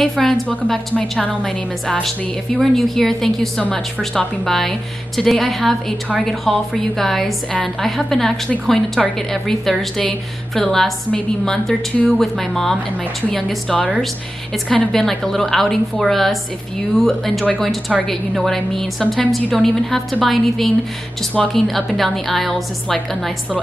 Hey friends, welcome back to my channel. My name is Ashley. If you are new here, thank you so much for stopping by. Today I have a Target haul for you guys and I have been actually going to Target every Thursday for the last maybe month or two with my mom and my two youngest daughters. It's kind of been like a little outing for us. If you enjoy going to Target, you know what I mean. Sometimes you don't even have to buy anything. Just walking up and down the aisles is like a nice little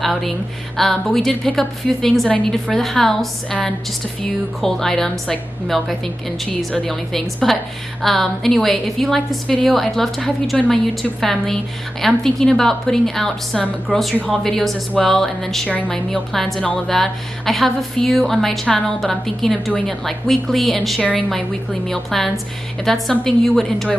outing. Um, but we did pick up a few things that I needed for the house and just a few cold items like milk, I think, and cheese are the only things. But um, anyway, if you like this video, I'd love to have you join my YouTube family. I am thinking about putting out some grocery haul videos as well and then sharing my meal plans and all of that. I have a few on my channel, but I'm thinking of doing it like weekly and sharing my weekly meal plans. If that's something you would enjoy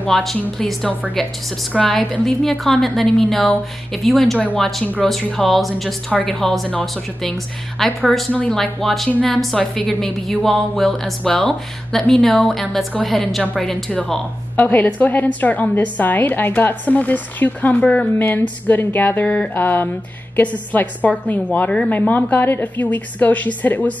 watching, please don't forget to subscribe and leave me a comment letting me know if you enjoy watching grocery hauls and just Target hauls and all sorts of things. I personally like watching them, so I figured maybe you all will as well. Let me know and let's go ahead and jump right into the haul. Okay, let's go ahead and start on this side. I got some of this cucumber mint good and gather. Um, guess it's like sparkling water. My mom got it a few weeks ago. She said it was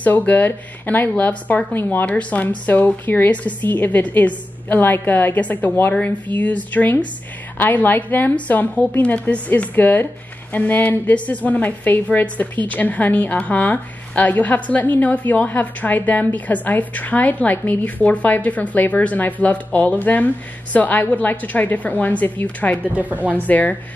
so good and I love sparkling water so I'm so curious to see if it is like uh, I guess like the water infused drinks. I like them so I'm hoping that this is good. And then this is one of my favorites, the peach and honey, uh-huh. Uh, you'll have to let me know if you all have tried them because I've tried like maybe four or five different flavors and I've loved all of them. So I would like to try different ones if you've tried the different ones there.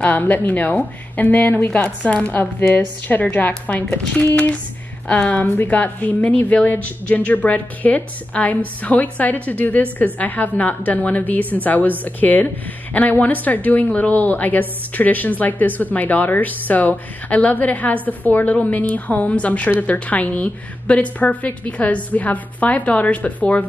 Um, let me know. And then we got some of this cheddar jack fine cut cheese. Um, we got the Mini Village gingerbread kit. I'm so excited to do this because I have not done one of these since I was a kid. And I want to start doing little, I guess, traditions like this with my daughters. So I love that it has the four little mini homes. I'm sure that they're tiny, but it's perfect because we have five daughters, but four of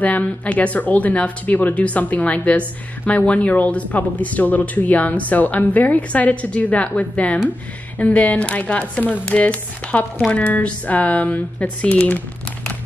them, I guess, are old enough to be able to do something like this. My one-year-old is probably still a little too young. So I'm very excited to do that with them. And then I got some of this popcorners, um, let's see,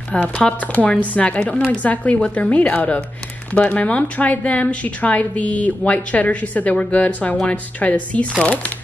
uh, popped corn snack. I don't know exactly what they're made out of, but my mom tried them. She tried the white cheddar. She said they were good, so I wanted to try the sea salt.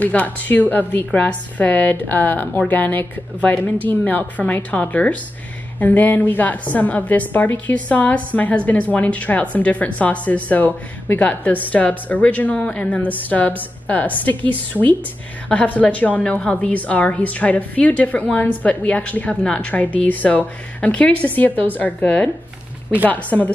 We got two of the grass-fed um, organic vitamin D milk for my toddlers. And then we got some of this barbecue sauce. My husband is wanting to try out some different sauces, so we got the Stubb's Original and then the Stubb's uh, Sticky Sweet. I'll have to let you all know how these are. He's tried a few different ones, but we actually have not tried these, so I'm curious to see if those are good. We got some of the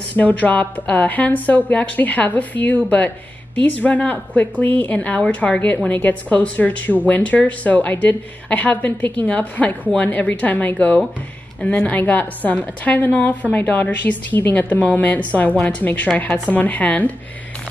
Snowdrop uh, hand soap. We actually have a few, but these run out quickly in our Target when it gets closer to winter, so I did, I have been picking up like one every time I go. And then I got some Tylenol for my daughter. She's teething at the moment, so I wanted to make sure I had some on hand.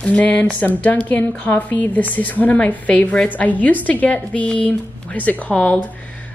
And then some Dunkin' coffee. This is one of my favorites. I used to get the, what is it called?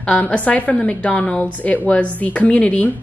Um, aside from the McDonald's, it was the community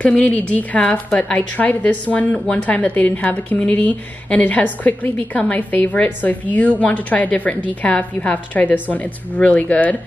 community decaf but I tried this one one time that they didn't have a community and it has quickly become my favorite so if you want to try a different decaf you have to try this one it's really good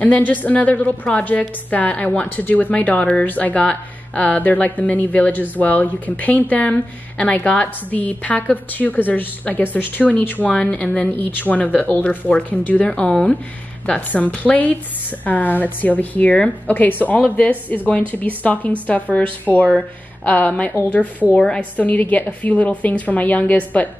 and then just another little project that I want to do with my daughters. I got, uh, they're like the mini village as well. You can paint them. And I got the pack of two because there's, I guess there's two in each one. And then each one of the older four can do their own. Got some plates. Uh, let's see over here. Okay, so all of this is going to be stocking stuffers for uh, my older four. I still need to get a few little things for my youngest, but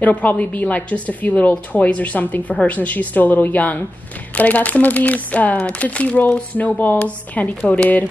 it'll probably be like just a few little toys or something for her since she's still a little young. But I got some of these uh, Tootsie Roll snowballs, candy coated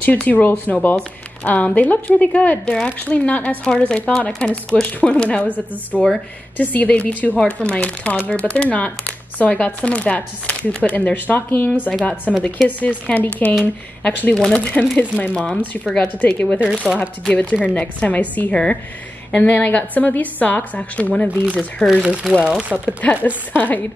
Tootsie Roll snowballs. Um, they looked really good. They're actually not as hard as I thought. I kind of squished one when I was at the store to see if they'd be too hard for my toddler, but they're not. So I got some of that to, to put in their stockings. I got some of the Kisses candy cane. Actually, one of them is my mom's. She forgot to take it with her, so I'll have to give it to her next time I see her. And then I got some of these socks. Actually, one of these is hers as well, so I'll put that aside.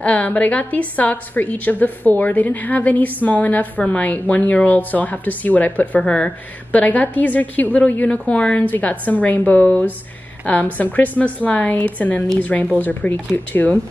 Um, but I got these socks for each of the four. They didn't have any small enough for my one-year-old, so I'll have to see what I put for her. But I got these are cute little unicorns. We got some rainbows, um, some Christmas lights, and then these rainbows are pretty cute too.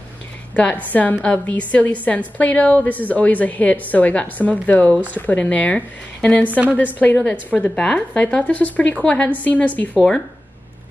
Got some of the Silly Scents Play-Doh. This is always a hit, so I got some of those to put in there. And then some of this Play-Doh that's for the bath. I thought this was pretty cool. I hadn't seen this before.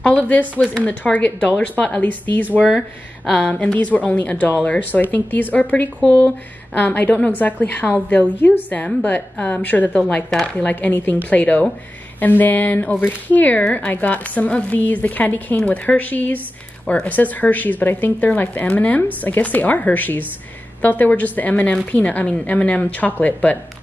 All of this was in the Target dollar spot, at least these were, um, and these were only a dollar. So I think these are pretty cool. Um, I don't know exactly how they'll use them, but uh, I'm sure that they'll like that. They like anything Play-Doh. And then over here, I got some of these, the candy cane with Hershey's, or it says Hershey's, but I think they're like the M&Ms. I guess they are Hershey's. Thought they were just the M&M peanut, I mean M&M chocolate, but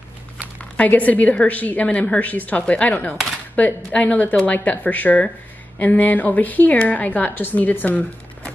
I guess it'd be the Hershey, M&M Hershey's chocolate. I don't know, but I know that they'll like that for sure. And then over here, I got, just needed some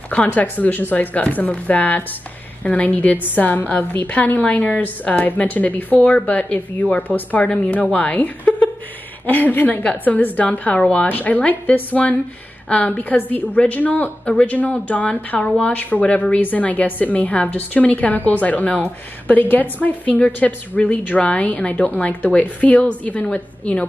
contact solution, so I got some of that. And then I needed some of the panty liners. Uh, I've mentioned it before, but if you are postpartum, you know why. and then I got some of this Dawn Power Wash. I like this one um, because the original original Dawn Power Wash, for whatever reason, I guess it may have just too many chemicals, I don't know, but it gets my fingertips really dry and I don't like the way it feels, even with, you know,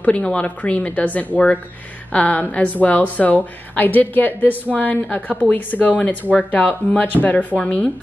putting a lot of cream, it doesn't work um, as well. So I did get this one a couple weeks ago and it's worked out much better for me.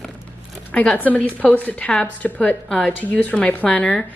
I got some of these post-it tabs to put, uh, to use for my planner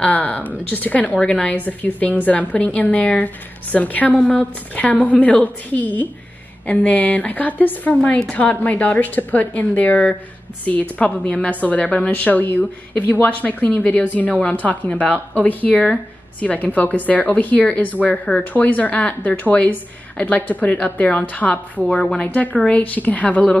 um, just to kind of organize a few things that I'm putting in there. Some chamomile, chamomile tea. And then I got this for my my daughters to put in their, let's see, it's probably a mess over there, but I'm gonna show you. If you watch my cleaning videos, you know what I'm talking about. Over here, see if I can focus there. Over here is where her toys are at, their toys. I'd like to put it up there on top for when I decorate, she can have a little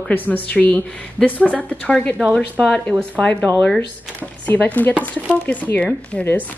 Christmas tree. This was at the Target dollar spot, it was $5. See if I can get this to focus here. There it is.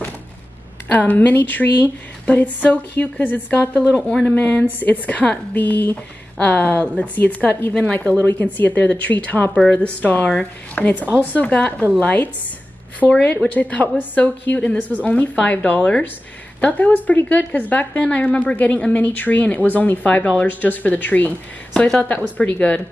Um, mini tree, but it's so cute because it's got the little ornaments, it's got the uh, let's see, it's got even like a little, you can see it there, the tree topper, the star, and it's also got the lights for it, which I thought was so cute, and this was only $5. Thought that was pretty good because back then I remember getting a mini tree and it was only $5 just for the tree. So I thought that was pretty good.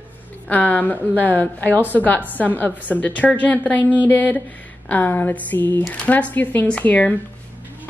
Um, I also got some of some detergent that I needed. Uh, let's see, last few things here.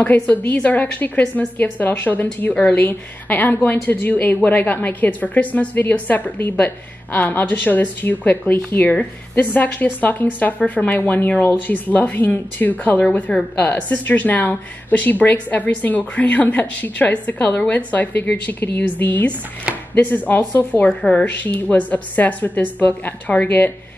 Okay, so these are actually Christmas gifts, but I'll show them to you early. I am going to do a what I got my kids for Christmas video separately, but um, I'll just show this to you quickly here. This is actually a stocking stuffer for my one-year-old. She's loving to color with her uh, sisters now, but she breaks every single crayon that she tries to color with, so I figured she could use these. This is also for her. She was obsessed with this book at Target.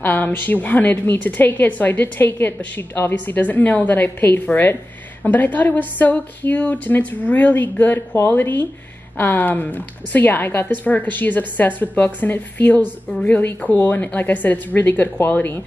Um, she wanted me to take it, so I did take it, but she obviously doesn't know that I paid for it. Um, but I thought it was so cute and it's really good quality. Um, so yeah, I got this for her because she is obsessed with books and it feels really cool. And like I said, it's really good quality.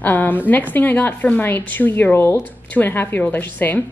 Um, next thing I got for my two-year-old, two and a half year old, I should say,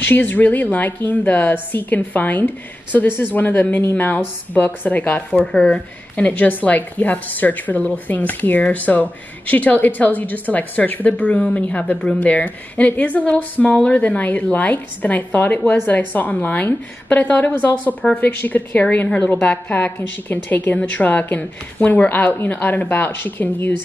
she is really liking the Seek and Find. So this is one of the Minnie Mouse books that I got for her. And it just like, you have to search for the little things here. So she tell it tells you just to like search for the broom and you have the broom there. And it is a little smaller than I liked, than I thought it was that I saw online. But I thought it was also perfect. She could carry in her little backpack and she can take it in the truck. And when we're out, you know, out and about, she can use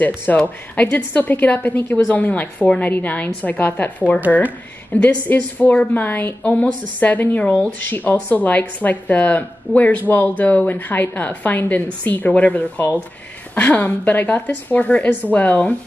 it. So I did still pick it up. I think it was only like $4.99. So I got that for her. And this is for my almost seven-year-old. She also likes like the Where's Waldo and hide, uh, Find and Seek or whatever they're called. Um, but I got this for her as well.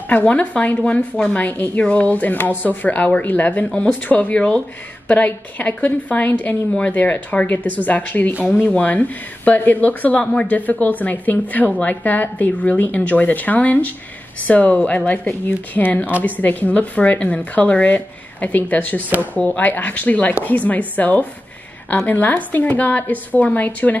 I want to find one for my 8-year-old and also for our 11, almost 12-year-old, but I, I couldn't find any more there at Target. This was actually the only one, but it looks a lot more difficult and I think they'll like that. They really enjoy the challenge. So I like that you can, obviously they can look for it and then color it. I think that's just so cool. I actually like these myself. Um, and last thing I got is for my two and a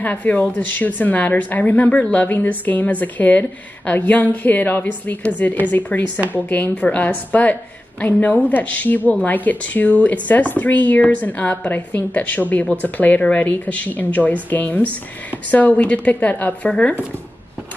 half year old is Chutes and Ladders. I remember loving this game as a kid, a young kid obviously because it is a pretty simple game for us, but I know that she will like it too. It says three years and up, but I think that she'll be able to play it already because she enjoys games. So we did pick that up for her.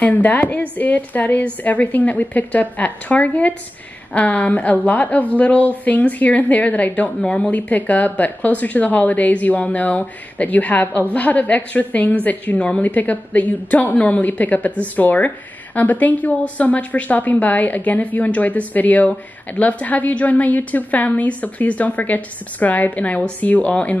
And that is it. That is everything that we picked up at Target. Um, a lot of little things here and there that I don't normally pick up, but closer to the holidays, you all know that you have a lot of extra things that you normally pick up, that you don't normally pick up at the store. Um, but thank you all so much for stopping by. Again, if you enjoyed this video, I'd love to have you join my YouTube family, so please don't forget to subscribe, and I will see you all in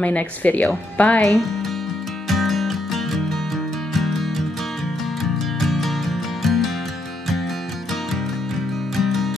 my next video. Bye!